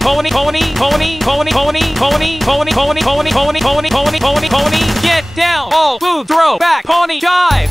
pony, pony, pony, pony, pony, pony, pony, pony, pony, pony, pony, pony, pony. Get down, all move, throw, back, pony, jive.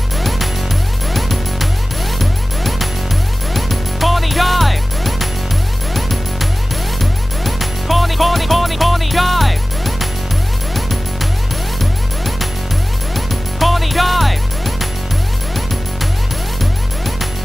Pony jive. Pony, pony, pony, pony, jive. Pony jive.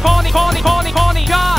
Pony, pony, pony, pony, jive.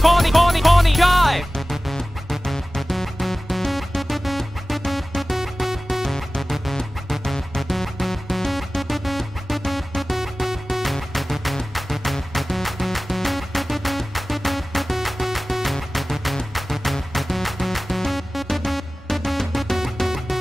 corny, corny, corny.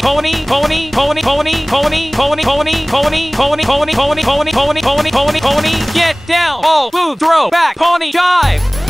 pony, pony, pony, pony, pony, pony, pony, pony, pony, pony, pony, pony, pony, pony. Get down, all move, throw, back, pony, jive.